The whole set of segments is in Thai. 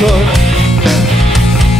ทน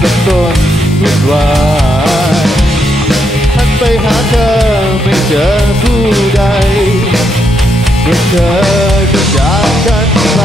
สับสนวุ่วายหันไปหาเธอไม่เจอผู้ใดเมื่อเธอจะจากกันไป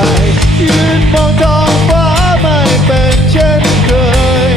ยืนมองจองฟ้าไม่เป็นเช่นเคย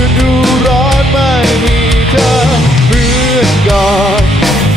ฤดูร้อนไม่มีเธอเพื่อนก่อน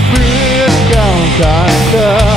เพื่อนก้าวจากเธอ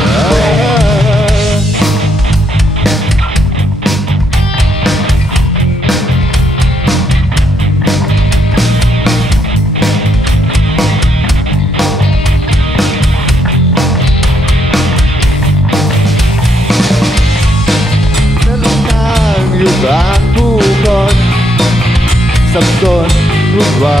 สับสนรุ่นวา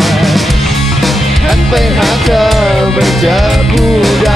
ยหันไปหาเธอไม่เจอผู้ใด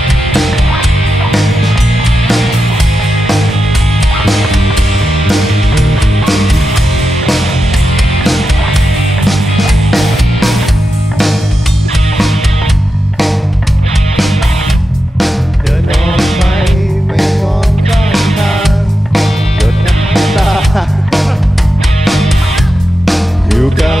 Go.